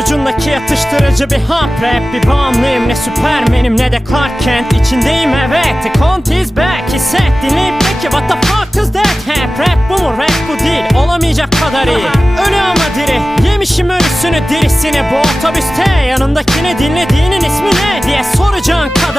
Yanındaki yatıştırıcı bir hap rap Bir bağımlıyım. Ne Superman'im ne de Clark Kent. İçindeyim evet The count is back. Hisset dinleyip peki what the fuck is that Hep rap bu mu? Rap bu değil Olamayacak kadar iyi. Ölü ama diri. Yemişim ölüsünü dirisini. Bu otobüste Yanındakini dinlediğinin ismi ne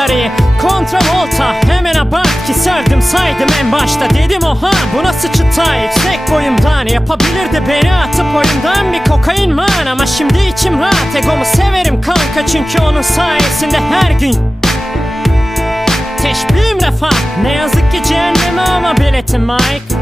manzarayı Kontravolta hemen abart ki serdim saydım en başta. Dedim oha bu nasıl çıta? Yüksek boyumdan Yapabilirdi beni atıp oyundan bir kokain man. Ama şimdi içim rahat. Egomu severim kanka Çünkü onun sayesinde her gün Teşbihim refah. Ne yazık ki cehenneme ama biletim Mike.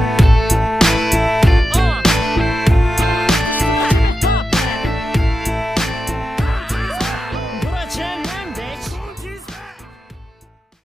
Virgin